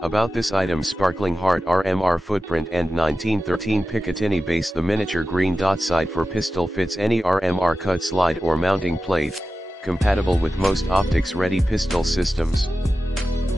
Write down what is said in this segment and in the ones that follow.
About this item Sparkling Heart RMR footprint and 1913 Picatinny base The miniature green dot sight for pistol fits any RMR cut slide or mounting plate, compatible with most optics-ready pistol systems.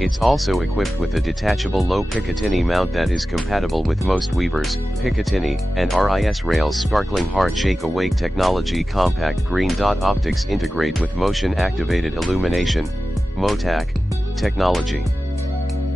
It's also equipped with a detachable low Picatinny mount that is compatible with most Weavers, Picatinny, and RIS Rails Sparkling Heart Shake Awake technology Compact green dot optics integrate with motion activated illumination, MOTAC, technology.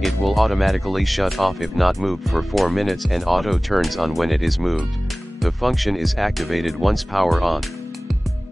It will automatically shut off if not moved for 4 minutes and auto turns on when it is moved. The function is activated once power on.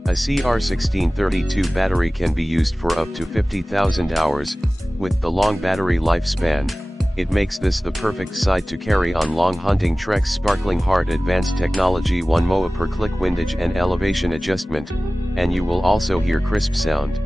A CR1632 battery can be used for up to 50,000 hours, with the long battery lifespan, it makes this the perfect sight to carry on long hunting treks Sparkling Heart Advanced Technology 1 MOA per click windage and elevation adjustment, and you will also hear crisp sound.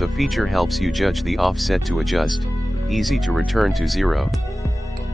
The feature helps you judge the offset to adjust, easy to return to zero.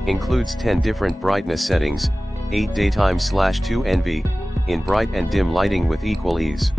Includes 10 different brightness settings, 8 daytime slash 2 NV, in bright and dim lighting with equal ease.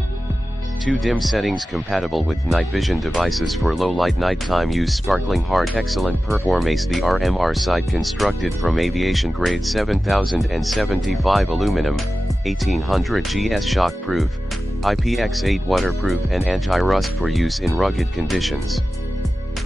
2 dim settings compatible with night vision devices for low light nighttime use Sparkling Heart excellent performance The RMR sight constructed from aviation grade 7075 aluminum, 1800 GS shock proof, IPX8 waterproof and anti-rust for use in rugged conditions.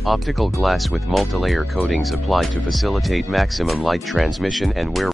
Optical glass with multilayer coatings applied to facilitate maximum light transmission and wear